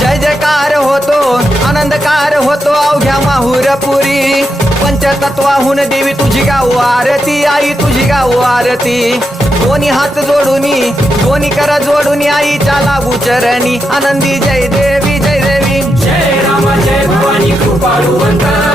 जय जयकार होतो आनंदकार होतो अवघ्या माहुरपुरी. पंचतत्वाहून देवी तुझी गाव आरती आई तुझी गाव आरती. दोन्ही हात जोडूनी दोन्ही कर जोडून आईच्या लागू चरणी. आनंदी जय देवी जय देवी. जय राम जय भवानी कृपाळू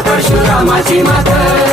परशुरामाची माता.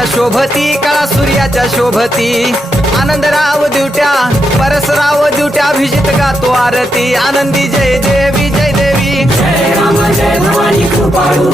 सूर्याच्या शोभती कळा सूर्याच्या शोभती. आनंदराव दिवट्या परसराव दिवट्या अभिजित गातो आरती. आनंदी जय देवी जय देवी. जय राम जय भवानी कृपाळू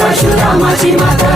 परशुरामाची माता.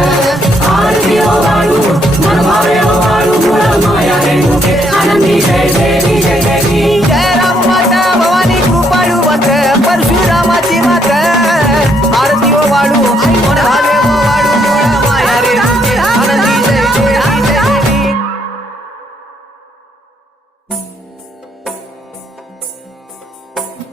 आरती ओ वाळू मनभावे ओ वाळू माया रे मुखे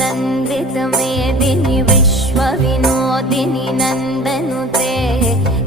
నందితమేదిని విశ్వ వినోదిని నందనుతే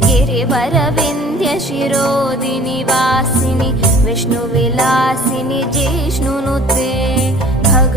గిరివర వింధ్య శిరోదిని వాసిని విష్ణు విలాసిని జిష్ణునుతే.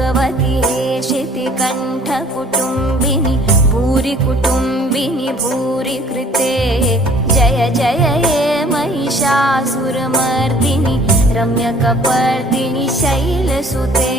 भगवति हेशितिकण्ठकुटुम्बिनि भूरि कुटुम्बिनि भूरि कृते। जय जय हे महिषासुरमर्दिनि रम्यकपर्दिनि शैलसुते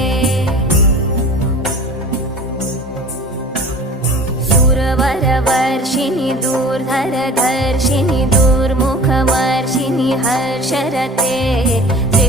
सुरवरवर्षिणि दूर्धरधर्षिणि दुर्मुखमर्षिणि हर्षरते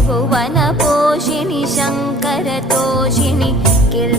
त्रिभुवनपोषिणि शङ्करतोषिणि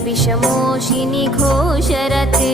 विषमोषिनि घोषरते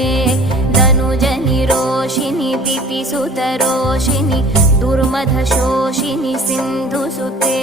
धनुजनि रोषिनि दितिसुतरोषिनि दुर्मधशोषिनि सिन्धुसुते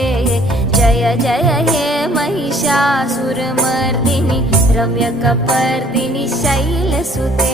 जय जय हे महिषासुरमर्दिनि रम्यकपर्दिनि शैलसुते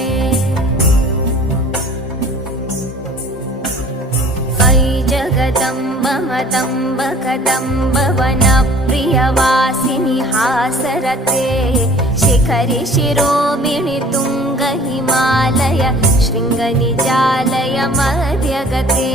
कदम्ब वनप्रियवासिनि हासरते शिखरि शिरोमिणि तुङ्ग हिमालय शृङ्गनिजालय मध्यगते।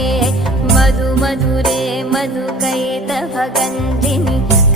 मधु मधुरे मधुकैटभगन्धिनि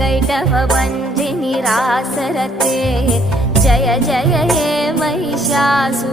कैटभवन्धिनि रासरते जय जय हे महिषासुरमर्दिनि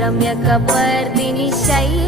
रम्यकपर्दिनि शैलसुते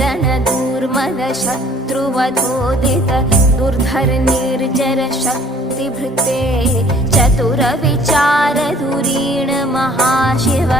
ऐरणदूर्मदशत्रुवधोदित दुर्धर निर्जर शक्तिभृते चतुरविचारधुरीण महाशिव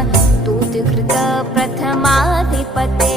दूतकृत प्रथमाधिपते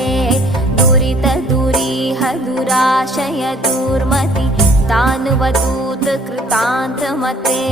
दुरित दुरीह दुराशय दुर्मति दानवदूत कृतान्तमते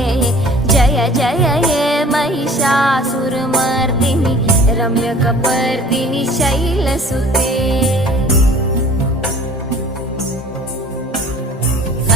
जय जय हे महिषासुरमर्दिनि रम्यकपर्दिनि शैलसुते।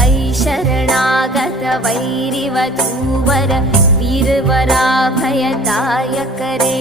अयि शरणागत वैरिवधूवर वीरवराभयदायकरे।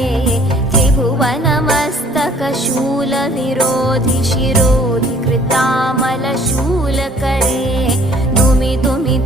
त्रिभुवनमस्तकशूलविरोधि शिरोधि कृतामलशूलकरे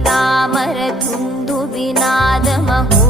तामर धुन्धुविनादमहो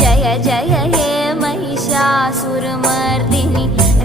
जय जय हे महिषासुरमर्दिनि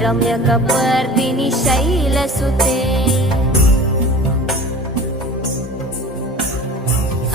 रम्यकपर्दिनि शैलसुते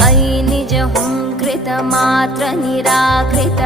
अयि निज हुङ्कृतमात्र निराकृत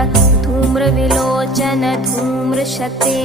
धूम्रविलोचन धूम्रशते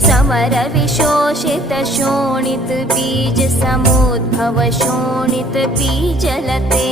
समरविशोषित शोणित बीज समुद्भव शोणित बीजलते।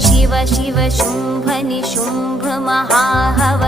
शिव शिव शुम्भ निशुम्भ महाहव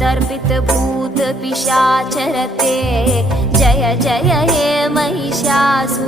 तर्पित भूत पिशाचरते। जय जय हे महिषासुरमर्दिनि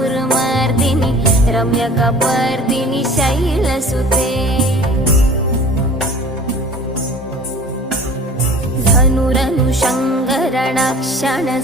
रम्यकपर्दिनि शैलसुते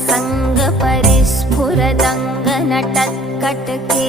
सङ्गपरिस्फुरदङ्गनटत्कटके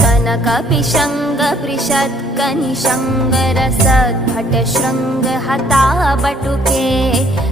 कनकपिशङ्गपृषत्कनिशङ्गरसद्भट शृङ्गहता बटुके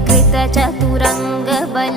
कृतचतुरङ्गबल